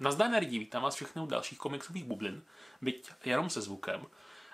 Nazdar nerdí, vítám vás všechny u dalších komiksových bublin, byť jenom se zvukem.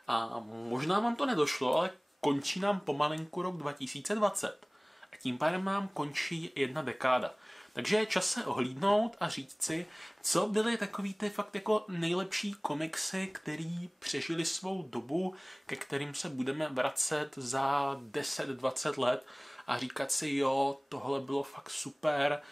A možná vám to nedošlo, ale končí nám pomalinku rok 2020. A tím pádem nám končí jedna dekáda. Takže je čas se ohlídnout a říct si, co byly takový ty fakt jako nejlepší komiksy, který přežili svou dobu, ke kterým se budeme vracet za 10-20 let a říkat si, jo, tohle bylo fakt super,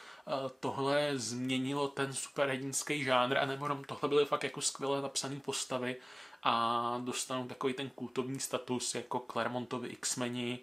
tohle změnilo ten superhrdinský žánr, a nebo tohle byly fakt jako skvěle napsané postavy a dostanou takový ten kultovní status jako Clermontovi X-meni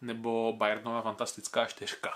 nebo Bayernova fantastická čtyřka.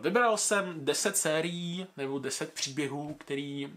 Vybral jsem 10 sérií nebo 10 příběhů, který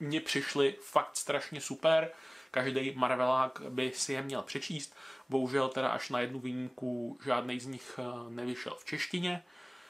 mně přišly fakt strašně super. Každý Marvelák by si je měl přečíst. Bohužel teda až na jednu výjimku žádný z nich eh, nevyšel v češtině.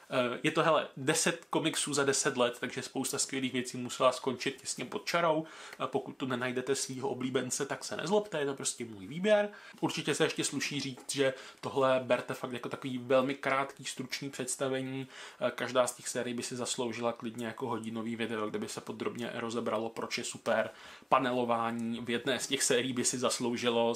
Eh, je to, hele, 10 komiksů za 10 let, takže spousta skvělých věcí musela skončit těsně pod čarou. Pokud tu nenajdete svého oblíbence, tak se nezlobte, je to prostě můj výběr. Určitě se ještě sluší říct, že tohle berte fakt jako takový velmi krátký, stručný představení. Eh, každá z těch sérií by si zasloužila klidně jako hodinový video, kde by se podrobně rozebralo, proč je super. Panelování v jedné z těch sérií by si zasloužilo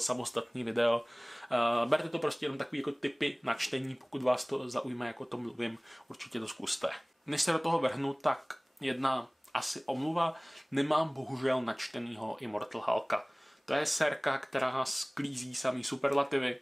samostatný video. Uh, berte to prostě jenom takový jako typy na čtení, pokud vás to zaujme, jako to mluvím, určitě to zkuste. Než se do toho vrhnu, tak jedna asi omluva, nemám bohužel načtenýho Immortal Hulka. To je serka, která sklízí samý superlativy.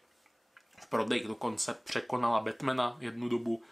V prodej dokonce překonala Batmana jednu dobu.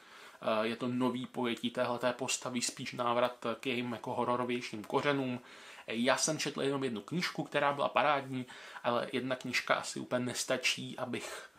Je to nový pojetí téhleté postavy, spíš návrat k jejím jako hororovějším kořenům. Já jsem četl jenom jednu knížku, která byla parádní, ale jedna knížka asi úplně nestačí, abych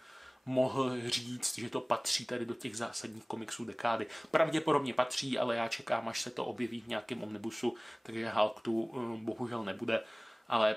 mohl říct, že to patří tady do těch zásadních komiksů dekády. Pravděpodobně patří, ale já čekám, až se to objeví v nějakém omnibusu, takže Hulk tu eh, bohužel nebude, ale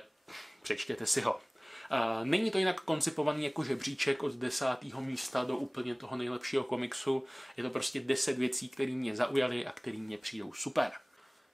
přečtěte si ho. Není to jinak koncipovaný jako žebříček od desátého místa do úplně toho nejlepšího komiksu. Je to prostě deset věcí, které mě zaujaly a které mě přijdou super.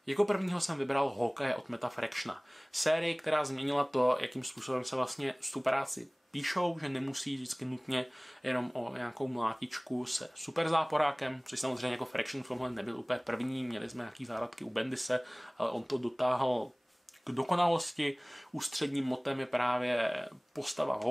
Jako prvního jsem vybral Hawkeye od Meta Fractiona. Série, která změnila to, jakým způsobem se vlastně stuperáci píšou, že nemusí vždycky nutně jenom o nějakou mlátičku se super záporákem, což samozřejmě jako Fraction v tomhle nebyl úplně první, měli jsme nějaký zárodky u Bendise, ale on to dotáhl k dokonalosti. Ústředním motem je právě postava a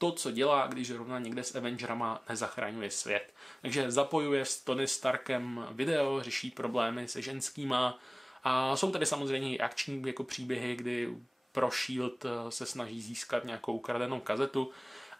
to, co dělá, když zrovna někde s Avengerama nezachraňuje svět. Takže zapojuje s Tony Starkem video, řeší problémy se ženskýma, a jsou tady samozřejmě i akční jako příběhy, kdy pro Shield se snaží získat nějakou ukradenou kazetu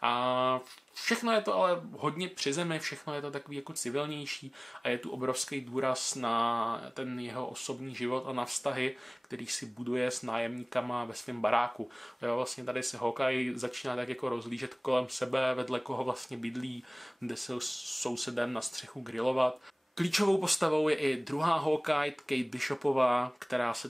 a všechno je to ale hodně při zemi, všechno je to takový jako civilnější a je tu obrovský důraz na ten jeho osobní život a na vztahy, který si buduje s nájemníkama ve svém baráku. Jo, vlastně tady se Hawkeye začíná tak jako rozlížet kolem sebe, vedle koho vlastně bydlí, kde se sousedem na střechu grilovat Klíčovou postavou je i druhá Hawkeye, Kate Bishopová, která se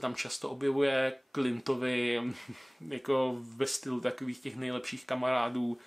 tam často objevuje, Clintovi jako ve stylu takových těch nejlepších kamarádů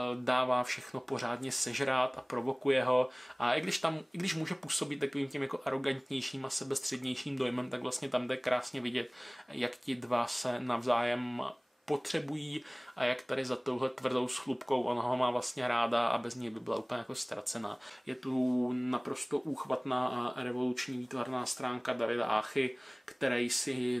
dává všechno pořádně sežrát a provokuje ho a i když tam, i když může působit takovým tím jako arrogantnějším a sebestřednějším dojmem, tak vlastně tam jde krásně vidět, jak ti dva se navzájem potřebují a jak tady za touhle tvrdou schlupkou ona ho má vlastně ráda a bez něj by byla úplně jako ztracená. Je tu naprosto úchvatná a revoluční výtvarná stránka Davida Áchy, který si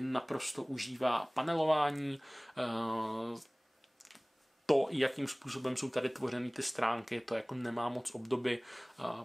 naprosto užívá panelování, eh, to, jakým způsobem jsou tady tvořeny ty stránky, to jako nemá moc obdoby,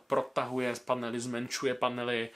protahuje panely, zmenšuje panely,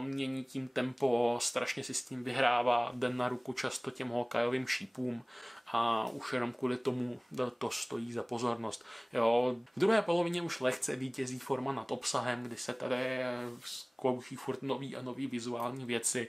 mění tím tempo, strašně si s tím vyhrává, den na ruku často těm Hawkeyeovým šípům a už jenom kvůli tomu to stojí za pozornost. Jo, v druhé polovině už lehce vítězí forma nad obsahem, kdy se tady zkouší furt nový a nový vizuální věci.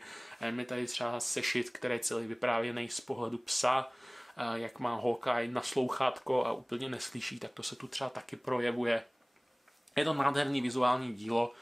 My tady třeba sešit, který je celý vyprávěný z pohledu psa, jak má Hawkeye naslouchátko a úplně neslyší, tak to se tu třeba taky projevuje. Je to nádherný vizuální dílo,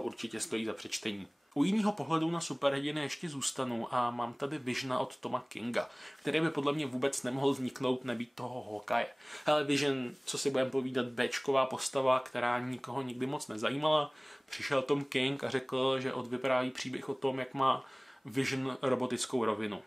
určitě stojí za přečtení. U jiného pohledu na superhrdiny ještě zůstanu a mám tady Visiona od Toma Kinga, který by podle mě vůbec nemohl vzniknout nebýt toho Hawkeye. Ale Vision, co si budeme povídat, Bčková postava, která nikoho nikdy moc nezajímala. Přišel Tom King a řekl, že odvypráví příběh o tom, jak má Vision robotickou rovinu.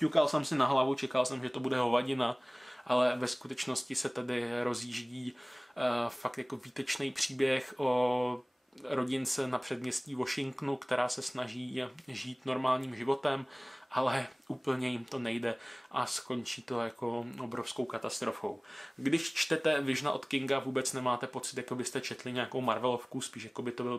Ťukal jsem si na hlavu, čekal jsem, že to bude hovadina, ale ve skutečnosti se tady rozjíždí uh, fakt jako výtečný příběh o rodince na předměstí Washingtonu, která se snaží žít normálním životem, ale úplně jim to nejde a skončí to jako obrovskou katastrofou. Když čtete Vižna od Kinga, vůbec nemáte pocit, jako byste četli nějakou Marvelovku, spíš jako by to byl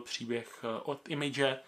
příběh eh, od Image,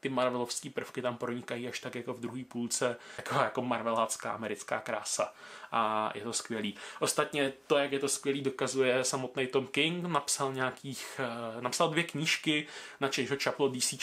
ty Marvelovské prvky tam pronikají až tak jako v druhé půlce, jako, jako marvelácká americká krása. A je to skvělý. Ostatně to, jak je to skvělý, dokazuje samotný Tom King. Napsal nějakých, uh, napsal dvě knížky, na ho čaplo DC,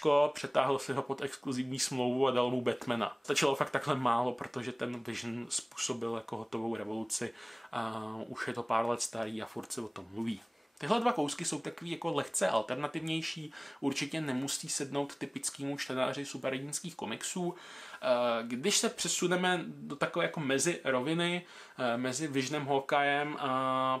přetáhl si ho pod exkluzivní smlouvu a dal mu Batmana. Stačilo fakt takhle málo, protože ten Vision způsobil jako hotovou revoluci a už je to pár let starý a furt se o tom mluví. Tyhle dva kousky jsou takový jako lehce alternativnější, určitě nemusí sednout typickému čtenáři superhrdinských komiksů. Eh, když se přesuneme do takové jako mezi roviny, eh, mezi Visionem Hawkeyem a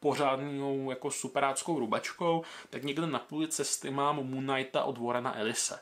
pořádnou jako superáckou rubačkou, tak někde na půli cesty mám Moon Knighta od Warrena Ellise.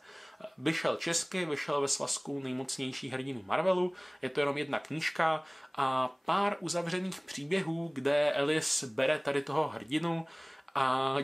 Vyšel česky, vyšel ve svazku nejmocnější hrdiny Marvelu, je to jenom jedna knížka a pár uzavřených příběhů, kde Ellis bere tady toho hrdinu, a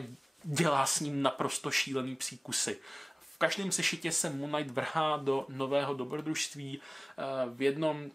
dělá s ním naprosto šílený příkusy. V každém sešitě se Moon Knight vrhá do nového dobrodružství. Eh, v jednom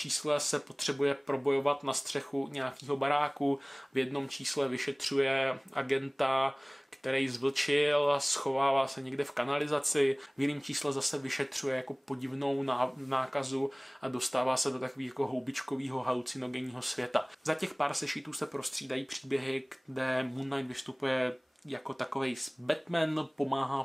čísle se potřebuje probojovat na střechu nějakého baráku, v jednom čísle vyšetřuje agenta, který zvlčil a schovává se někde v kanalizaci, v jiném čísle zase vyšetřuje jako podivnou nákazu a dostává se do takového jako houbičkového halucinogenního světa. Za těch pár sešitů se prostřídají příběhy, kde Moon Knight vystupuje jako takový Batman pomáhá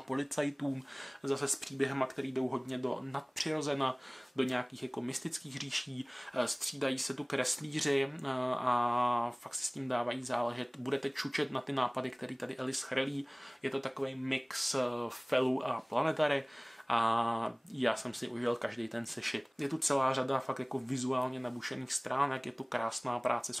policajtům zase s příběhem, který jdou hodně do nadpřirozena, do nějakých jako mystických říší, eh, střídají se tu kreslíři eh, a fakt si s tím dávají záležet. Budete čučet na ty nápady, který tady Elis chrlí. Je to takový mix eh, Felu a Planetary a já jsem si užil každý ten sešit. Je tu celá řada fakt jako vizuálně nabušených stránek, je tu krásná práce s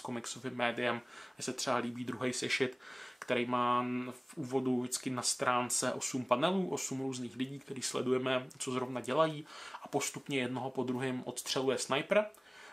komiksovým médiem, mně se třeba líbí druhý sešit, který má v úvodu vždycky na stránce 8 panelů, 8 různých lidí, který sledujeme, co zrovna dělají a postupně jednoho po druhém odstřeluje sniper.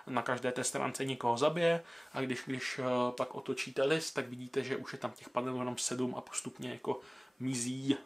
Na každé té stránce někoho zabije a když, když eh, pak otočíte list, tak vidíte, že už je tam těch panelů jenom 7 a postupně jako mizí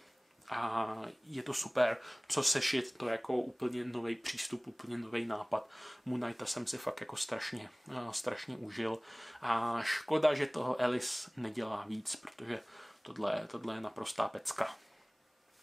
a je to super. Co sešit, to jako úplně nový přístup, úplně nový nápad. Moon Knighta jsem si fakt jako strašně, eh, strašně užil a škoda, že toho Alice nedělá víc, protože tohle, tohle je naprostá pecka.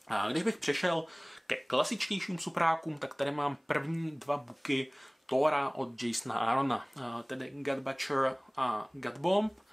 A když bych přešel ke klasičtějším suprákům, tak tady mám první dva buky Tora od Jasona Arona, eh, tedy God Butcher a God Bomb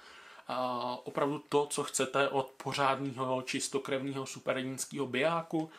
opravdu to, co chcete od pořádného čistokrevného superhrdinského bijáku.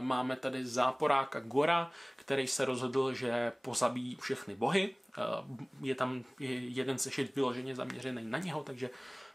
Máme tady záporáka Gora, který se rozhodl, že pozabíjí všechny bohy. Je tam jeden sešit vyloženě zaměřený na něho, takže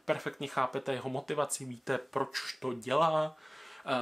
perfektně chápete jeho motivaci, víte, proč to dělá.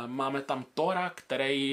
Máme tam Tora, který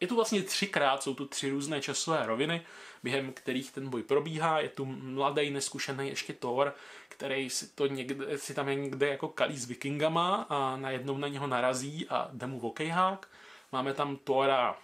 je tu vlastně třikrát, jsou tu tři různé časové roviny, během kterých ten boj probíhá. Je tu mladý, neskušený ještě Thor, který si, to někde, si tam je někde jako kalí s vikingama a najednou na něho narazí a jde mu vokejhák. Máme tam Thora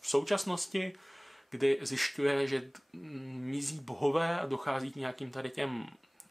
v současnosti, kdy zjišťuje, že mizí bohové a dochází k nějakým tady těm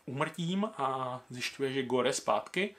umrtím a zjišťuje, že gore zpátky.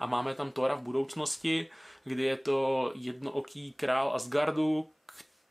A máme tam Thora v budoucnosti, kdy je to jednooký král Asgardu,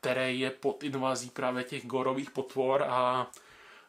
který je pod invazí právě těch gorových potvor a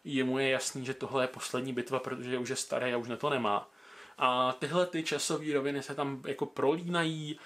jemu je jasný, že tohle je poslední bitva, protože už je starý a už na to nemá. A tyhle ty časové roviny se tam jako prolínají.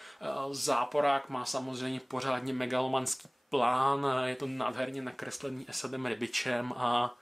Záporák má samozřejmě pořádně megalomanský plán, je to nádherně nakreslený Esadem Rybičem a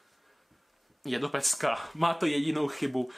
je to pecka. Má to jedinou chybu.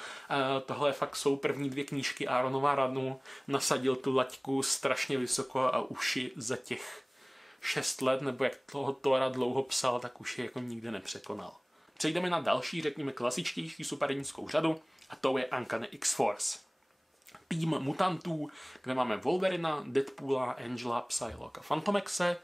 Tohle fakt jsou první dvě knížky Aaronova Radnu. Nasadil tu laťku strašně vysoko a uši za těch šest let, nebo jak toho Tora dlouho psal, tak už je jako nikdy nepřekonal. Přejdeme na další, řekněme, klasičtější superhrdinskou řadu a to je Uncanny X-Force. Tým mutantů, kde máme Wolverina, Deadpoola, Angela, Psylocke a Phantomexe.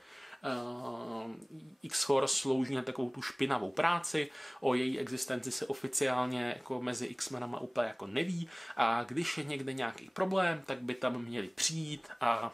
Uh, X-Force slouží na takovou tu špinavou práci, o její existenci se oficiálně jako mezi X-menama úplně jako neví a když je někde nějaký problém, tak by tam měli přijít a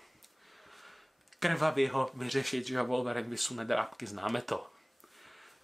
krvavě ho vyřešit, že Wolverine vysune drápky, známe to.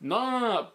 No a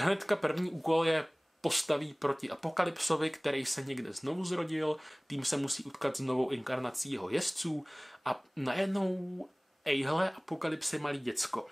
hnedka první úkol je postaví proti Apokalypsovi, který se někde znovu zrodil, tým se musí utkat s novou inkarnací jeho jezdců a najednou ejhle, Apokalypsy malý děcko.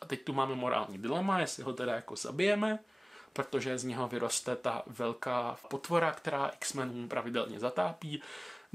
A teď tu máme morální dilema, jestli ho teda jako zabijeme, protože z něho vyroste ta velká potvora, která X-Menům pravidelně zatápí,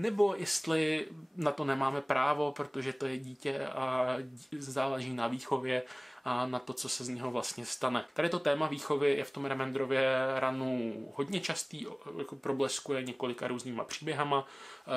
nebo jestli na to nemáme právo, protože to je dítě a záleží na výchově a na to, co se z něho vlastně stane. Tady to téma výchovy je v tom Remendrově ranu hodně častý, jako probleskuje několika různýma příběhama,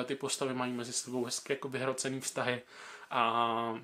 ty postavy mají mezi sebou hezké jako vyhrocený vztahy a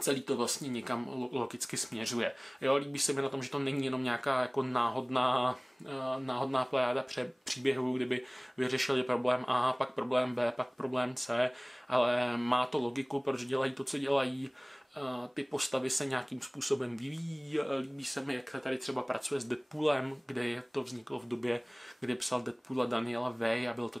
celý to vlastně někam logicky směřuje. Jo, líbí se mi na tom, že to není jenom nějaká jako náhodná, eh, náhodná plejáda pře- příběhů, kdyby vyřešili problém A, pak problém B, pak problém C, ale má to logiku, proč dělají to, co dělají, eh, ty postavy se nějakým způsobem vyvíjí. Líbí se mi, jak se tady třeba pracuje s Deadpoolem, kde to vzniklo v době, kdy psal Deadpoola Daniela Way a byl to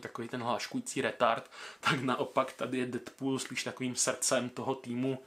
takový ten hláškující retard, tak naopak tady je Deadpool spíš takovým srdcem toho týmu,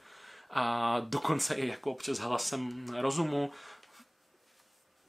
a dokonce i jako občas hlasem rozumu.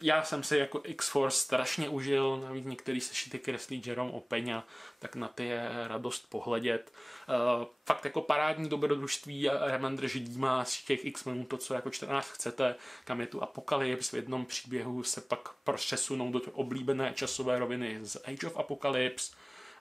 Já jsem si jako X-Force strašně užil, navíc některý sešity kreslí Jerome Opeňa, tak na ty je radost pohledět. Uh, fakt jako parádní dobrodružství a Remender Židí má z těch X-Menů to, co jako 14 chcete, kam je tu apokalyps, v jednom příběhu se pak přesunou do oblíbené časové roviny z Age of Apocalypse,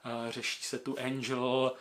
uh, řeší se tu Angel,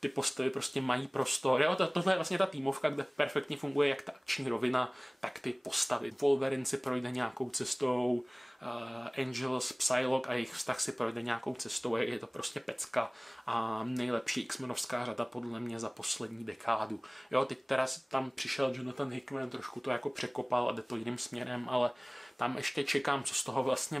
ty postavy prostě mají prostor. Jo, to, tohle je vlastně ta týmovka, kde perfektně funguje jak ta akční rovina, tak ty postavy. Wolverine si projde nějakou cestou, uh, Angels, Psylocke a jejich vztah si projde nějakou cestou, je, je to prostě pecka a nejlepší X-menovská řada podle mě za poslední dekádu. Jo, teď teda tam přišel Jonathan Hickman, trošku to jako překopal a jde to jiným směrem, ale tam ještě čekám, co z toho vlastně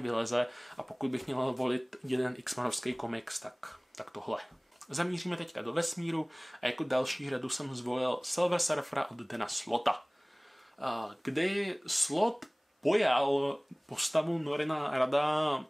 vyleze a pokud bych měl volit jeden X-menovský komiks, tak, tak tohle. Zamíříme teďka do vesmíru a jako další řadu jsem zvolil Silver Surfera od Dena Slota, kdy Slot pojal postavu Norina Rada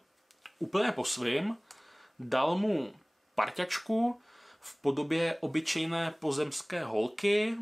úplně po svým, dal mu parťačku v podobě obyčejné pozemské holky,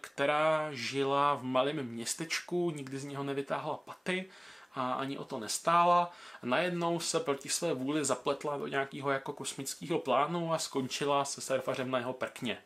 která žila v malém městečku, nikdy z něho nevytáhla paty a ani o to nestála. Najednou se proti své vůli zapletla do nějakého jako kosmického plánu a skončila se surfařem na jeho prkně.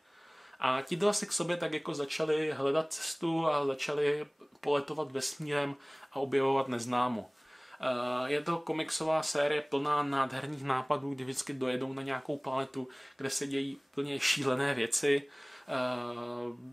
A ti dva si k sobě tak jako začali hledat cestu a začali poletovat vesmírem a objevovat neznámo. Eh, je to komiksová série plná nádherných nápadů, kdy vždycky dojedou na nějakou planetu, kde se dějí úplně šílené věci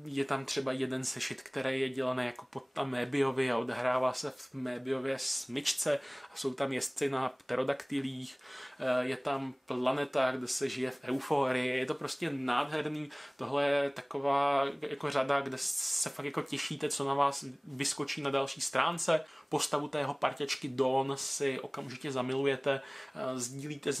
je tam třeba jeden sešit, který je dělaný jako pod Mébiovi a odehrává se v Mébiově smyčce a jsou tam jezdci na pterodaktylích. Eh, je tam planeta, kde se žije v euforii. Je to prostě nádherný. Tohle je taková jako řada, kde se fakt jako těšíte, co na vás vyskočí na další stránce. Postavu tého partěčky Dawn si okamžitě zamilujete, eh, sdílíte z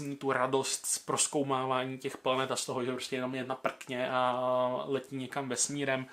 ní tu radost z proskoumávání těch planet a z toho, že prostě jenom jedna prkně a letí někam vesmírem.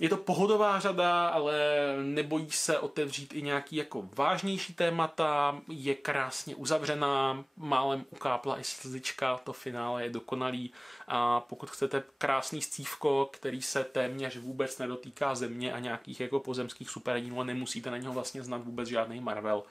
Je to pohodová řada, ale nebojí se otevřít i nějaký jako vážnější témata, je krásně uzavřená, málem ukápla i slzička, to finále je dokonalý. A pokud chcete krásný scívko, který se téměř vůbec nedotýká země a nějakých jako pozemských superhrdinů a nemusíte na něho vlastně znát vůbec žádný Marvel,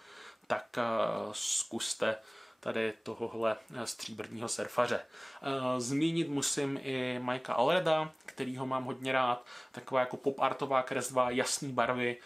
tak uh, zkuste tady tohohle eh, stříbrního surfaře. Eh, zmínit musím i Mikea Alreda, kterýho mám hodně rád, taková jako pop-artová kresba, jasné barvy,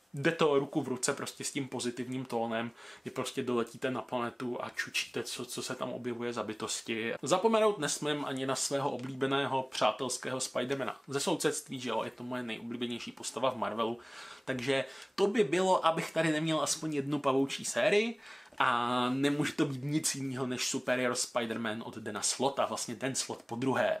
jde to ruku v ruce prostě s tím pozitivním tónem, kdy prostě doletíte na planetu a čučíte, co, co se tam objevuje za bytosti. Zapomenout nesmím ani na svého oblíbeného přátelského Spidermana. Ze soucetství, že jo, je to moje nejoblíbenější postava v Marvelu, takže to by bylo, abych tady neměl aspoň jednu pavoučí sérii, a nemůže to být nic jiného než Superior Spider-Man od Dena Slota, vlastně ten Slot po druhé,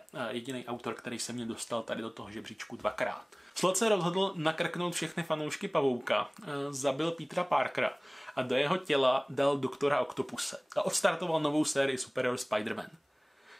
jediný autor, který se mě dostal tady do toho žebříčku dvakrát. Slot se rozhodl nakrknout všechny fanoušky pavouka, zabil Petra Parkera a do jeho těla dal doktora Octopuse a odstartoval novou sérii Superior Spider-Man.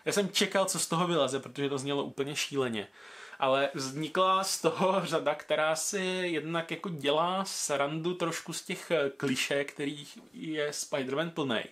Já jsem čekal, co z toho vyleze, protože to znělo úplně šíleně ale vznikla z toho řada, která si jednak jako dělá srandu trošku z těch eh, kliše, kterých je Spider-Man plnej.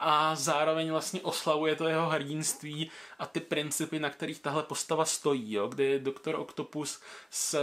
A zároveň vlastně oslavuje to jeho hrdinství a ty principy, na kterých tahle postava stojí, jo? kdy doktor Octopus s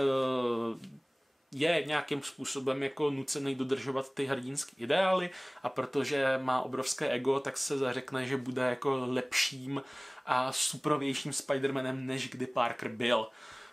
je nějakým způsobem jako nucený dodržovat ty hrdinské ideály a protože má obrovské ego, tak se zařekne, že bude jako lepším a suprovějším Spider-Manem, než kdy Parker byl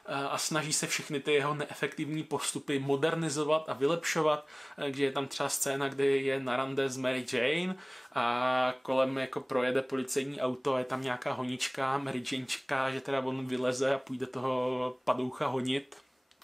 a snaží se všechny ty jeho neefektivní postupy modernizovat a vylepšovat, kde je tam třeba scéna, kdy je na rande s Mary Jane a kolem jako projede policejní auto, je tam nějaká honička, Mary Jane čeká, že teda on vyleze a půjde toho padoucha honit.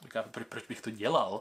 Říká, proč bych to dělal?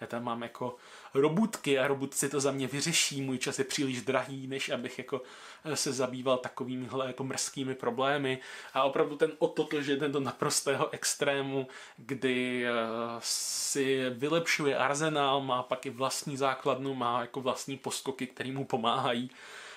Já tam mám jako robotky a robotci to za mě vyřeší, můj čas je příliš drahý, než abych jako eh, se zabýval takovýmihle jako mrzkými problémy a opravdu ten ototl, že ten do naprostého extrému, kdy eh, si vylepšuje arzenál, má pak i vlastní základnu, má jako vlastní poskoky, které mu pomáhají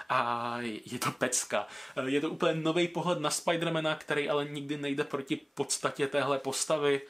a je to pecka. Eh, je to úplně nový pohled na Spidermana, který ale nikdy nejde proti podstatě téhle postavy.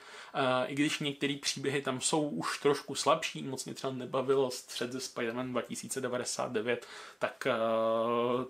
I když některé příběhy tam jsou už trošku slabší, moc mě třeba nebavilo střed ze Spider-Man 2099, tak,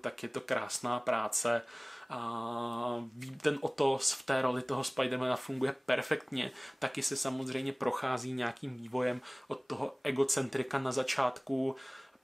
tak je to krásná práce. A ten Otos v té roli toho Spidermana funguje perfektně, taky se samozřejmě prochází nějakým vývojem od toho egocentrika na začátku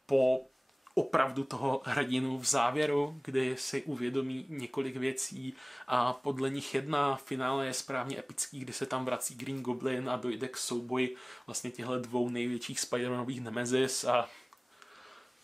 po opravdu toho hrdinu v závěru, kdy si uvědomí několik věcí a podle nich jedna finále je správně epický, kdy se tam vrací Green Goblin a dojde k souboji vlastně těchto dvou největších Spider-Manových nemezis a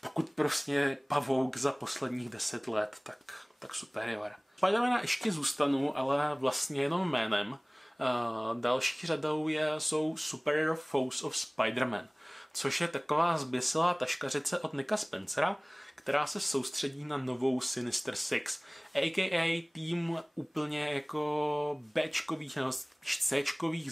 pokud prostě pavouk za posledních deset let, tak, tak superior. Spider-Mana ještě zůstanu, ale vlastně jenom jménem. Uh, další řadou je, jsou Superior Foes of Spider-Man což je taková zběsilá taškařice od Nika Spencera, která se soustředí na novou Sinister Six, a.k.a. tým úplně jako Bčkových nebo Cčkových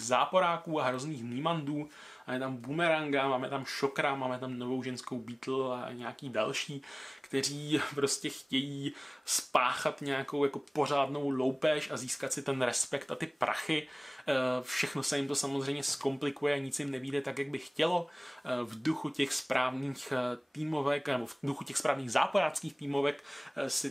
záporáků a hrozných nímandů. Máme tam Boomeranga, máme tam Šokra, máme tam novou ženskou Beetle a nějaký další, kteří prostě chtějí spáchat nějakou jako pořádnou loupež a získat si ten respekt a ty prachy Eh, všechno se jim to samozřejmě zkomplikuje a nic jim nevíde tak, jak by chtělo. Eh, v duchu těch správných eh, týmovek, nebo v duchu těch správných záporáckých týmovek si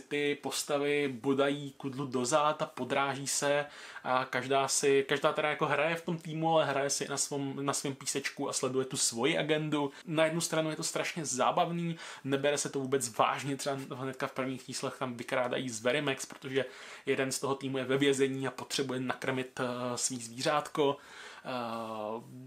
ty postavy bodají kudlu dozad a podráží se a každá si, každá teda jako hraje v tom týmu, ale hraje si na, svom, na svém písečku a sleduje tu svoji agendu. Na jednu stranu je to strašně zábavný, nebere se to vůbec vážně, třeba hnedka v prvních číslech tam vykrádají z Verimex, protože jeden z toho týmu je ve vězení a potřebuje nakrmit svý zvířátko, eh,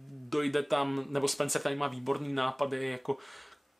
dojde tam, nebo Spencer tady má výborný nápady, jako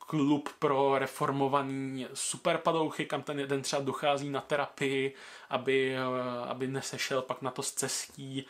klub pro reformovaný superpadouchy, kam ten jeden třeba dochází na terapii, aby, eh, aby nesešel pak na to z cestí.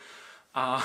A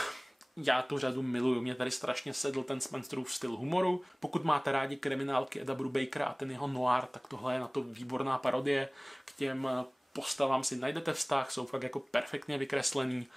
já tu řadu miluju, mě tady strašně sedl ten Spencerův styl humoru. Pokud máte rádi kriminálky Eda Brubakera a ten jeho noir, tak tohle je na to výborná parodie. K těm postavám si najdete vztah, jsou fakt jako perfektně vykreslený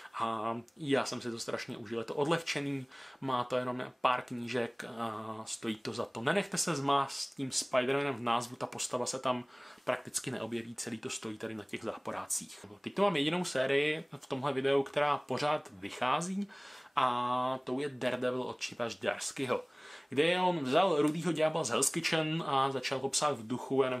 a já jsem si to strašně užil. Je to odlehčený, má to jenom pár knížek a stojí to za to. Nenechte se zmást tím Spider-Manem v názvu, ta postava se tam prakticky neobjeví, celý to stojí tady na těch záporácích. Teď tu mám jedinou sérii v tomhle videu, která pořád vychází a to je Daredevil od Chipa Darskyho kde on vzal Rudýho ďábla z Hell's Kitchen a začal ho psát v duchu jenom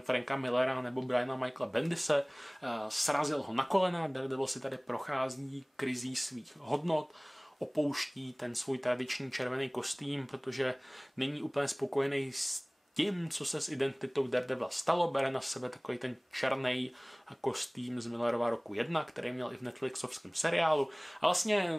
Franka Millera nebo Briana Michaela Bendise, eh, srazil ho na kolena, Daredevil si tady prochází krizí svých hodnot, opouští ten svůj tradiční červený kostým, protože není úplně spokojený s tím, co se s identitou Daredevila stalo, bere na sebe takový ten černý kostým z Millerova roku 1, který měl i v Netflixovském seriálu. A vlastně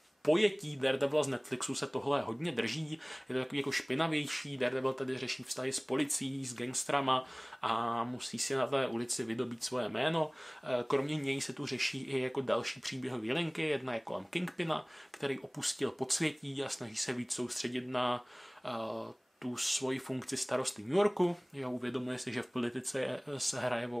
pojetí Daredevila z Netflixu se tohle hodně drží, je to takový jako špinavější, Daredevil tady řeší vztahy s policií, s gangstrama a musí si na té ulici vydobít svoje jméno. Eh, kromě něj se tu řeší i jako další příběhové linky, jedna je kolem Kingpina, který opustil podsvětí a snaží se víc soustředit na uh, tu svoji funkci starosty New Yorku. Jo, uvědomuje si, že v politice se hraje o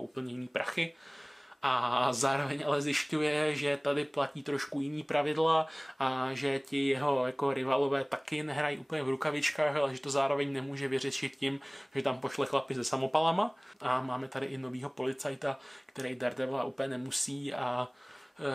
úplně jiný prachy a zároveň ale zjišťuje, že tady platí trošku jiný pravidla a že ti jeho jako rivalové taky nehrají úplně v rukavičkách, ale že to zároveň nemůže vyřešit tím, že tam pošle chlapy se samopalama. A máme tady i novýho policajta, který Daredevila úplně nemusí a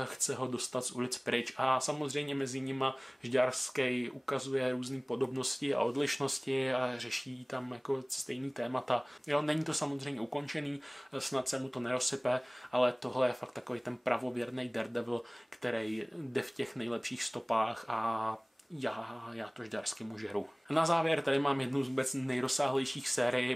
chce ho dostat z ulic pryč. A samozřejmě mezi nima Žďarský ukazuje různé podobnosti a odlišnosti a řeší tam jako stejný témata. Jo, není to samozřejmě ukončený, snad se mu to nerozsype, ale tohle je fakt takový ten pravověrný Daredevil, který jde v těch nejlepších stopách a já, já to žďarsky žeru. Na závěr tady mám jednu z vůbec nejrozsáhlejších sérií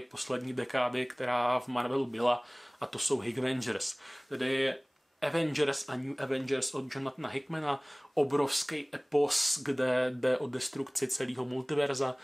poslední dekády, která v Marvelu byla, a to jsou Higvengers. Tedy Avengers a New Avengers od Jonathana Hickmana, obrovský epos, kde jde o destrukci celého multiverza.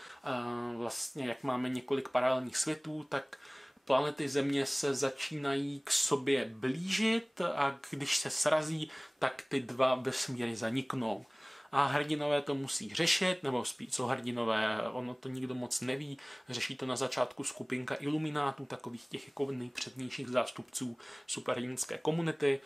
Vlastně jak máme několik paralelních světů, tak planety Země se začínají k sobě blížit a když se srazí, tak ty dva vesmíry zaniknou a hrdinové to musí řešit, nebo spíš co hrdinové, ono to nikdo moc neví, řeší to na začátku skupinka iluminátů, takových těch jako nejpřednějších zástupců superhrdinské komunity,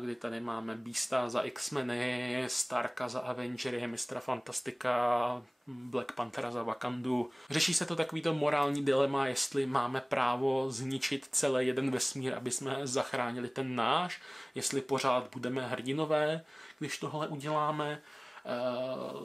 kdy tady máme Beasta za X-meny, Starka za Avengery, Mistra Fantastika, Black Panthera za Wakandu. Řeší se to takovýto morální dilema, jestli máme právo zničit celý jeden vesmír, aby jsme zachránili ten náš, jestli pořád budeme hrdinové, když tohle uděláme, Eh,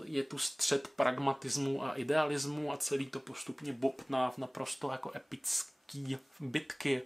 je tu střed pragmatismu a idealismu a celý to postupně bobtná v naprosto jako epický bitky,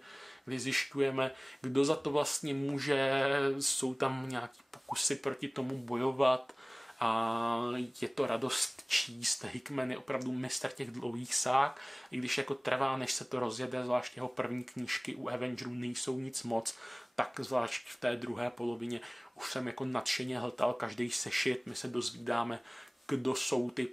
kdy zjišťujeme, kdo za to vlastně může, jsou tam nějaký pokusy proti tomu bojovat a je to radost číst. Hickman je opravdu mistr těch dlouhých sák, i když jako trvá, než se to rozjede, zvlášť jeho první knížky u Avengerů nejsou nic moc, tak zvlášť v té druhé polovině už jsem jako nadšeně hltal každý sešit, my se dozvídáme, kdo jsou ty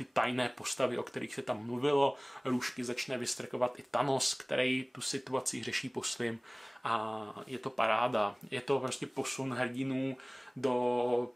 ty tajné postavy, o kterých se tam mluvilo. Růžky začne vystrkovat i Thanos, který tu situaci řeší po svým a je to paráda. Je to prostě posun hrdinů do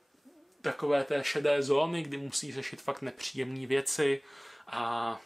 takové té šedé zóny, kdy musí řešit fakt nepříjemné věci a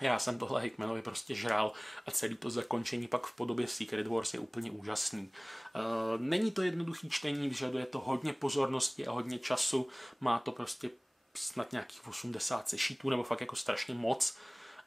já jsem tohle Hickmanovi prostě žral a celý to zakončení pak v podobě Secret Wars je úplně úžasný. Eh, není to jednoduchý čtení, vyžaduje to hodně pozornosti a hodně času, má to prostě snad nějakých 80 sešitů nebo fakt jako strašně moc,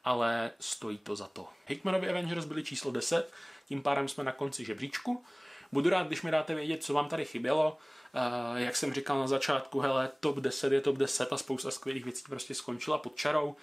ale stojí to za to. Hickmanovi Avengers byli číslo 10, tím pádem jsme na konci žebříčku. Budu rád, když mi dáte vědět, co vám tady chybělo. Uh, jak jsem říkal na začátku, hele, top 10 je top 10 a spousta skvělých věcí prostě skončila pod čarou.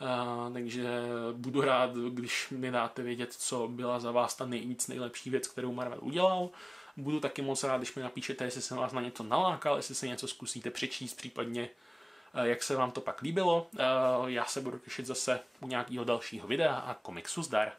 Uh, takže budu rád, když mi dáte vědět, co byla za vás ta nejvíc nejlepší věc, kterou Marvel udělal. Budu taky moc rád, když mi napíšete, jestli jsem vás na něco nalákal, jestli se něco zkusíte přečíst, případně uh, jak se vám to pak líbilo. Uh, já se budu těšit zase u nějakého dalšího videa a komiksu zdar.